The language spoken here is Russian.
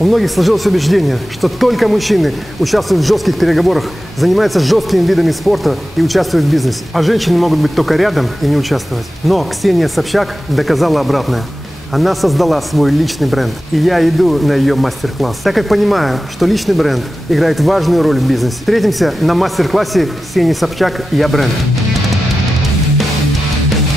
У многих сложилось убеждение, что только мужчины участвуют в жестких переговорах, занимаются жесткими видами спорта и участвуют в бизнесе, а женщины могут быть только рядом и не участвовать. Но Ксения Собчак доказала обратное. Она создала свой личный бренд, и я иду на ее мастер-класс, так как понимаю, что личный бренд играет важную роль в бизнесе. Встретимся на мастер-классе Ксении Собчак «Я бренд».